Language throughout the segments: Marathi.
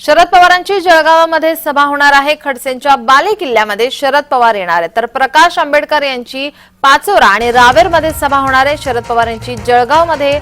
शरद पवारांची जळगावामध्ये सभा होणार आहे. खडसेंच्या बाले किल्ल्यामध्ये शरद पवार येणार आहे तर प्रकाश आंबेडकर यांची पाचोरा आणि रावेरमध्ये सभा होणार आहे. शरद पवार यांची जळगावमध्ये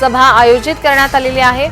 सभा आयोजित करण्यात आलेली आहे.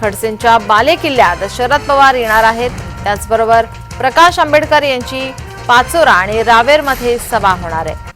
खडसेंच्या बाले किल्ल्यात शरद पवार येणार आहेत. त्याचबरोबर प्रकाश आंबेडकर यांची पाचोरा आणि रावेरमध्ये सभा होणार आहे.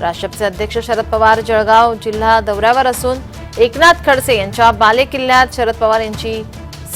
राष्ट्रपचे अध्यक्ष शरद पवार जळगाव जिल्हा दौऱ्यावर असून एकनाथ खडसे यांच्या बालेकिल्ल्यात शरद पवार यांची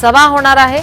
सभा होणार आहे.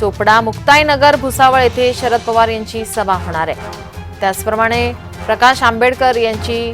चोपडा मुक्ताईनगर भुसावळ येथे शरद पवार यांची सभा होणार आहे. त्याचप्रमाणे प्रकाश आंबेडकर यांची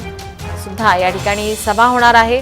सुद्धा या ठिकाणी सभा होणार आहे.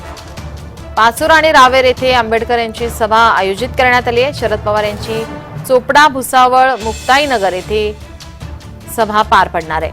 पाचूर आणि रावेर येथे आंबेडकर यांची सभा आयोजित करण्यात आली आहे. शरद पवार यांची चोपडा भुसावळ मुक्ताईनगर येथे सभा पार पडणार आहे.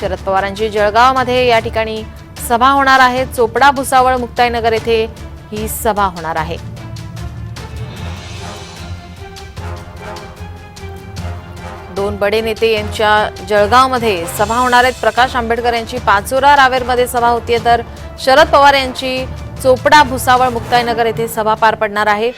शरद पवारांची जळगावमध्ये या ठिकाणी सभा होणार आहे. चोपडा भुसावळ मुक्ताईनगर येथे ही सभा होणार आहे. दोन बडे नेते यांच्या जळगावमध्ये सभा होणार आहेत. प्रकाश आंबेडकर यांची पाचोरा रावेरमध्ये सभा होतीये तर शरद पवार यांची चोपडा भुसावळ मुक्ताईनगर येथे सभा पार पडणार आहे.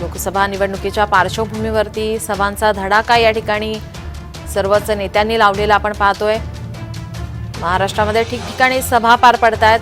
लोकसभा निवडणुकीच्या पार्श्वभूमीवरती सभांचा धडाका या ठिकाणी सर्वच नेत्यांनी लावलेला आपण पाहतोय. महाराष्ट्रामध्ये ठिकठिकाणी सभा पार पडत आहेत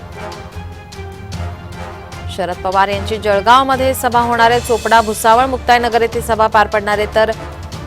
शरद पवार यांची जळगावमध्ये सभा होणार आहे. चोपडा भुसावळ मुक्ताईनगर येथे सभा पार पडणार आहे. तर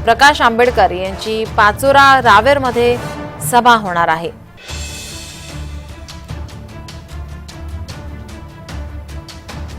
प्रकाश आंबेडकर यांची पाचोरा रावेरमध्ये सभा होणार आहे.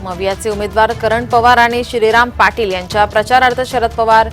मवियाचे उमेदवार करण पवार आणि श्रीराम पाटील यांच्या प्रचारार्थ शरद पवार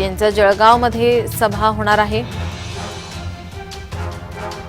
यांचं जळगावमध्ये सभा होणार आहे.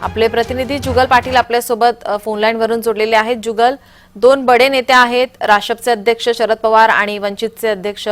आपले प्रतिनिधी जुगल पाटील आपल्यासोबत फोनलाईनवरून वरून जोडलेले आहेत. जुगल दोन बडे नेते आहेत राष्ट्रपचे अध्यक्ष शरद पवार आणि वंचितचे अध्यक्ष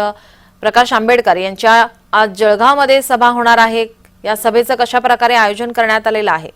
प्रकाश आंबेडकर. यांच्या आज जळगावमध्ये सभा होणार आहे. या सभेचं कशा प्रकारे आयोजन करण्यात आलेलं आहे?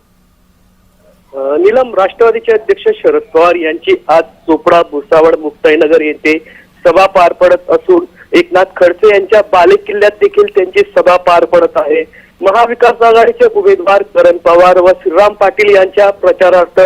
नीलम राष्ट्रवादीचे अध्यक्ष शरद पवार यांची आज चोपडा भुसावळ मुक्ताईनगर येथे सभा पार पडत असून एकनाथ खडसे यांच्या बालेक किल्ल्यात देखील त्यांची सभा पार पडत आहे. महाविकास आघाडीचे उमेदवार करण पवार व श्रीराम पाटील यांच्या प्रचारार्थ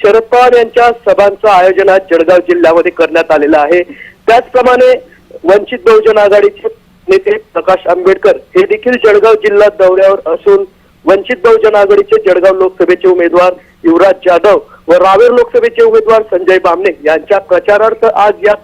शरद पवार यांच्या सभांचं आयोजन आज जळगाव जिल्ह्यामध्ये करण्यात आलेलं आहे. त्याचप्रमाणे वंचित बहुजन आघाडीचे नेते प्रकाश आंबेडकर हे देखील जळगाव जिल्हा दौऱ्यावर असून वंचित बहुजन आघाडीचे जळगाव लोकसभेचे उमेदवार युवराज जाधव व रावेर लोकसभेचे उमेदवार संजय बामणे यांच्या प्रचारार्थ आज या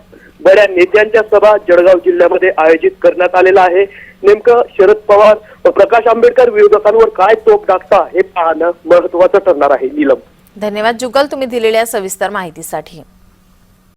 बड्या नेत्यांच्या सभा जळगाव जिल्ह्यामध्ये आयोजित करण्यात आलेला आहे. नेमकं शरद पवार व प्रकाश आंबेडकर विरोधकांवर काय तोप टाकता हे पाहणं महत्वाचं ठरणार आहे नीलम. धन्यवाद जुगल तुम्ही दिलेल्या सविस्तर माहितीसाठी.